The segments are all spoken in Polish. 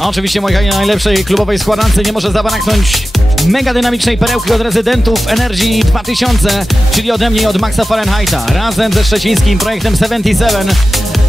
A oczywiście mojej najlepszej klubowej składance nie może zabraknąć mega dynamicznej perełki od rezydentów Energy 2000, czyli ode mnie od Maxa Fahrenheita. Razem ze szczecińskim projektem 77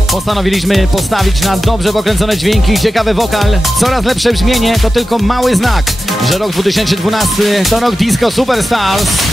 postanowiliśmy postawić na dobrze pokręcone dźwięki ciekawy wokal. Coraz lepsze brzmienie to tylko mały znak, że rok 2012 to rok Disco Superstars.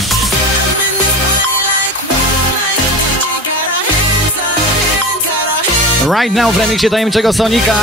Right Now w remiksie tajemniczego Sonika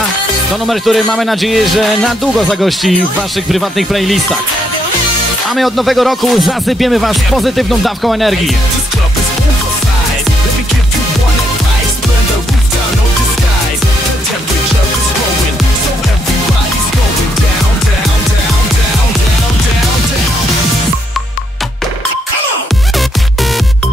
to numer, który mamy nadzieję, że na długo zagości w waszych prywatnych playlistach. A my od nowego roku zasypiemy was pozytywną dawką energii.